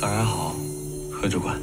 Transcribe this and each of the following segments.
早上好，何主管。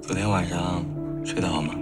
昨天晚上睡得好吗？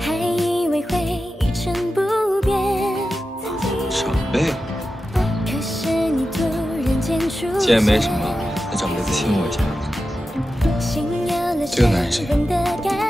还以为会一成不变。傻呗。见没什么。别。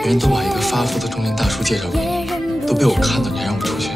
人都把一个发福的中年大叔介绍给你，都被我看到，你还让我出去？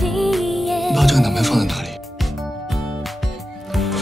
你把这个男朋友放在哪里？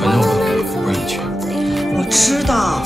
反正我考虑了，不让你去。我知道，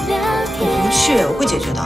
我不去，我会解决的。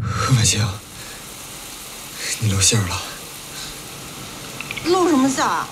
何满星，你露馅了。的。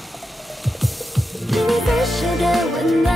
与你分手的温暖，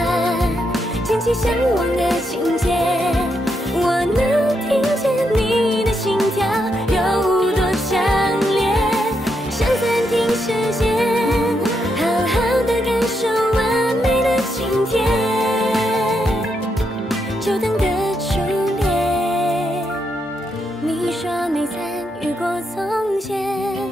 近起向往的情节。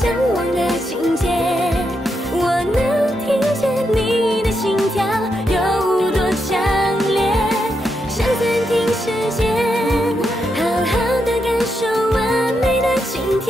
向往的情节。我能听见你的心跳有多强烈，想暂停时间，好好的感受完美的晴天。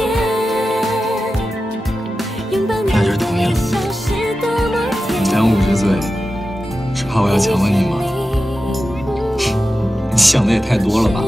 拥抱你的微笑是多么甜。前五十岁，是怕我要强吻你吗？你想的也太多了吧。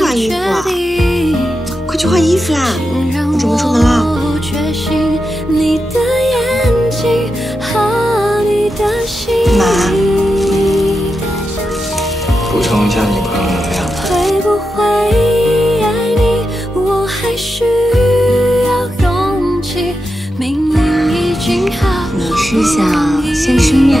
你是想先吃面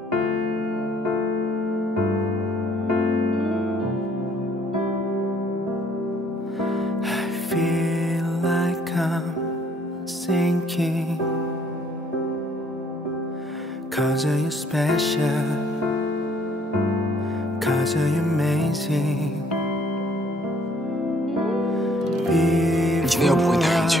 你要不会带人去，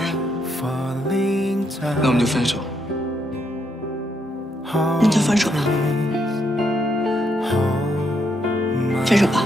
那我们就分手。那就分手吧，分手吧。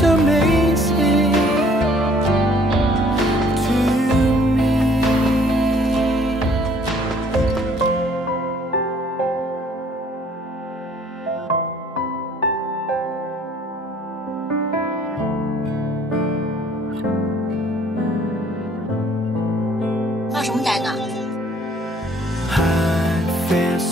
so amazing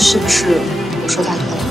是不是我说太多了？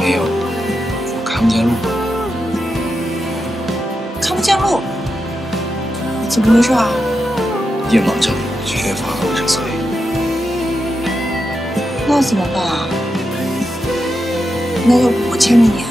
没有，我看不见路。看不见路，怎么回事啊？夜盲症，缺乏维生素 A。那怎么办啊？那要不我牵着你.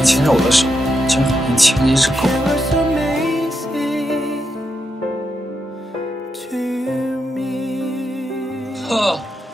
你牵着我的手，牵着一只狗。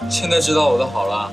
现在知道我的好了。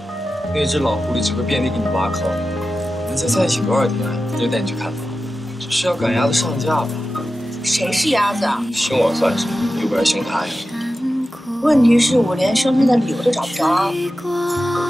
那只老狐狸只会遍地给你挖坑。我们才在一起多少天，就带你去看房，这是要赶鸭子上架吧？谁是鸭子啊？凶我算什么？又不是凶他呀。问题是我连生气的理由都找不着，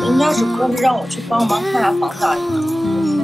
人家只顾着让我去帮忙看下房子而已。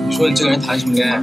你说你这个人谈什么恋爱，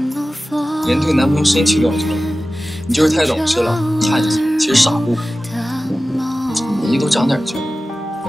连对男朋友生气都要装？你就是太懂事了，看着其实傻乎乎。年纪都长哪儿去了？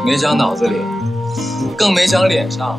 没长脑子里，更没长脸上，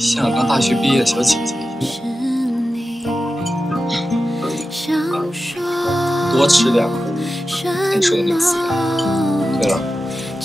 像刚大学毕业的小姐姐一样。多吃点苦，跟你说的那个死样。对了，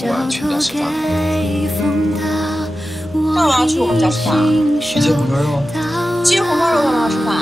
我晚上去你家吃饭，干嘛要去我们家吃饭啊？去接红烧肉啊。接红烧肉干嘛要吃饭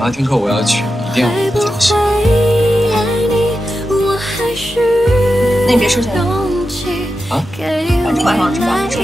妈听说我要去，一定要回家吃。那你别收钱了，啊？反正晚上吃饭不收。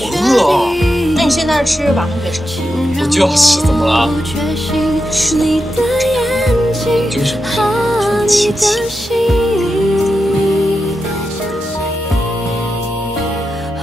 我饿啊，那你现在吃，晚上别吃。我就要吃，怎么了？是你的眼睛就是和你的心，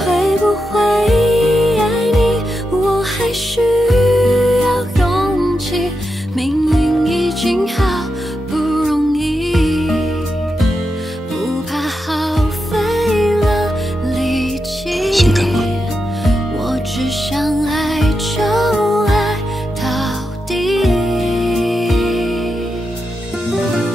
会不会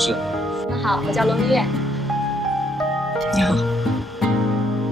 公司的同事，你好，我叫罗明月。你好，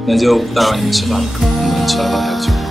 那就不打扰你们吃饭了，我们吃完饭还有去。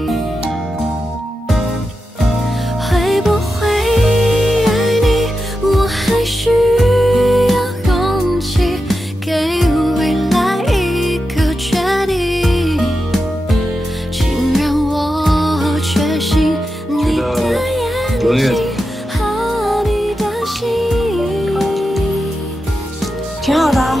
挺好的啊，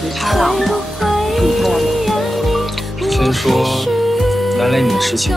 挺开朗的。先说南雷你的事情，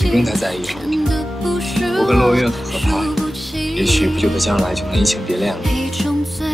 你不用太在意。我跟罗月很合拍，也许不久的将来就能移情别恋了。你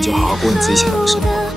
就好好过你自己想要的生活吧。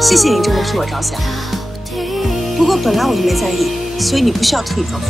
谢谢你这么替我着想。不过本来我就没在意，所以你不需要特意告诉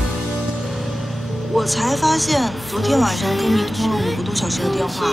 我。才发现，昨天晚上跟你通了五个多小时的电话，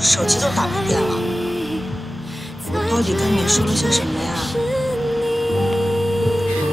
手机都打没电了。我到底跟你说了些什么呀？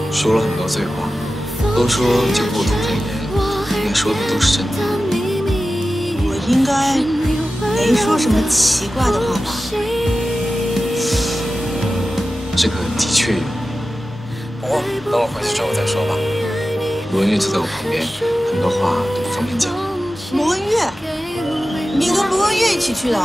说了很多醉话，都说酒过吐真言，应该说的都是真的。我应该没说什么奇怪的话吧？这个的确有。不过等我回去之后再说吧。罗文月就在我旁边，很多话都不方便讲。罗文月，你跟罗文月一起去的？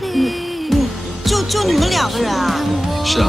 你你就就你们两个人啊？是啊，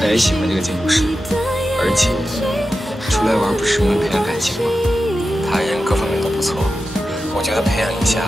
他也喜欢这个建筑师，而且出来玩不是因为培养感情吗？他人各方面都不错，我觉得培养一下，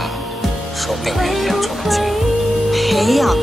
说不定可以培养出感情。培养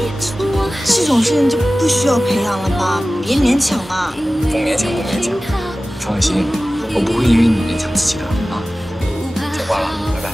这种事情就不需要培养了吧？别勉强嘛。不勉强，不勉强。放心，我不会因为你勉强自己的啊。挂了，拜拜。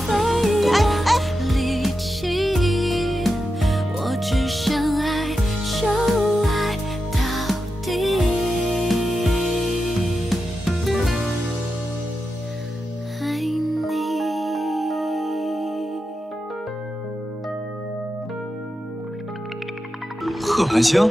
贺繁星，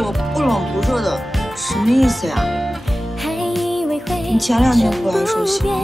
我不冷不热的，什么意思呀？你你前两天不还说喜欢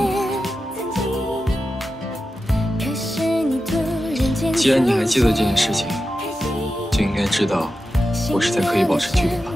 既然你还记得这件事情，就应该知道我是在刻意保持距离吧？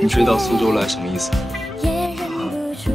你追到苏州来什么意思？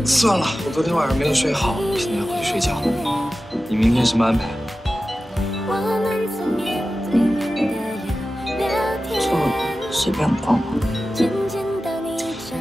算了，我昨天晚上没有睡好，现在要回去睡觉。你明天什么安排？随便逛逛。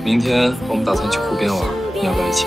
明天我们打算去湖边玩，你要不要一起？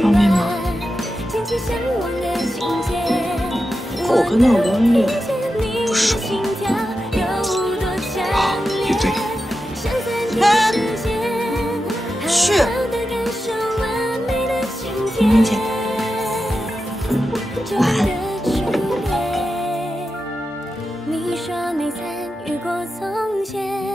方便吗？可我跟那种东西不熟。啊，也对。哎，去，明天见。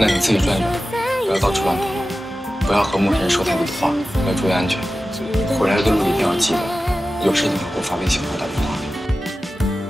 那你自己转转，不要到处乱跑，不要和陌生人说太多的话，要注意安全。回来的路一定要记得，有事情给我发微信或打电话。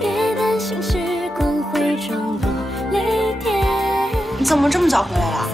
别担心时光会冲破泪点，你怎么这么早回来了？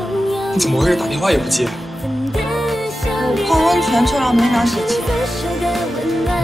你怎么回事？打电话也不接。我泡温泉去了，没拿手机。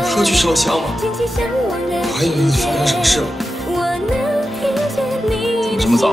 不说去烧香吗？我还以为你发生什么事了。怎么这么早？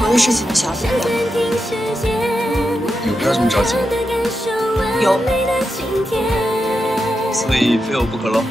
复合的事情的消息。有必要这么着急吗？有，所以非我不可喽。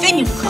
非你不可。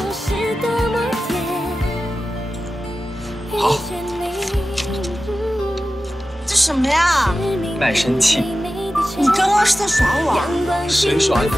好，这什么呀？卖身契。你刚刚是在耍我？谁耍你？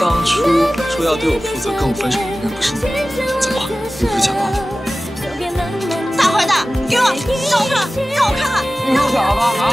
当初说要对我负责，跟我分手的人不是你？怎么，你不是抢到了？给我，让我看，让我看看。你又耍了吧？啊？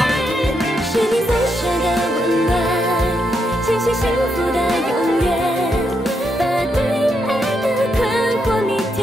是你所说的温暖，坚信幸福的永远，把对爱的困惑谜题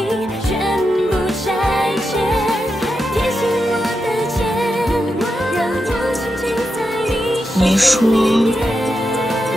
全部拆解，贴心我的肩，让我轻轻在你身你说，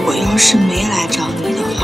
我要是没来找你的话，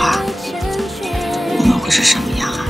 我们会是什么样啊？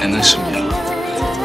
还能什么样？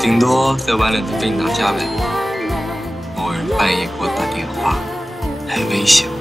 顶多再晚两天被你拿下呗。偶尔半夜给我打电话来威胁我。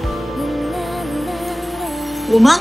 我吗？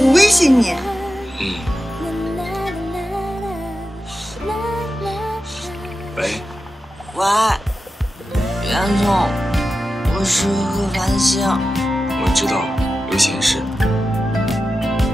我威胁你？嗯。喂，喂，袁总，我是贺繁星。我知道有显示。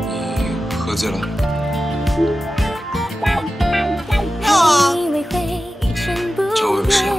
你喝醉了？没有啊，找我有事啊？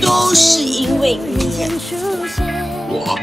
都是因为你，我？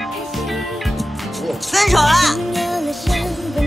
分手了。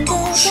都是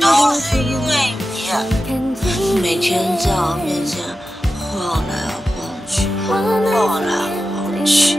都是因为你，每天在我面前晃来晃去，晃来晃去，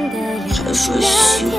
还说喜欢我，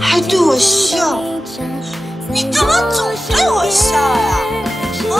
还对我笑。你怎么总对我笑呀？啊？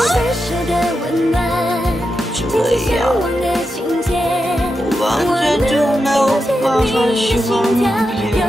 这样，我完全就没有办法喜欢别人。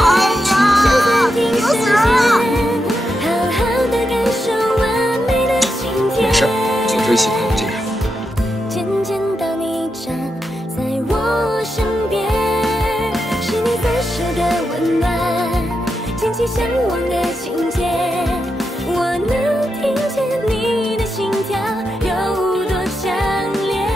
哎呀，有死人了！没事，我最喜欢